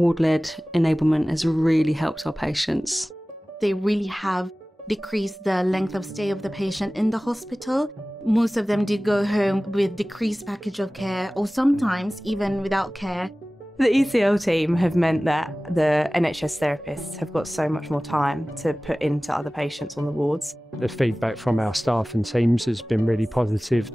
ward led enablement has really helped our patients. They really have decreased the length of stay of the patient in the hospital. Most of them did go home with decreased package of care or sometimes even without care. The ECL team have meant that the NHS therapists have got so much more time to put into other patients on the wards. The feedback from our staff and teams has been really positive.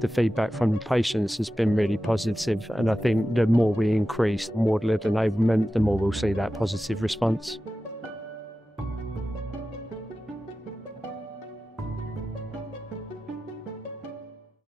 The feedback from the patients has been really positive. And I think the more we increase ward led enablement, the more we'll see that positive response.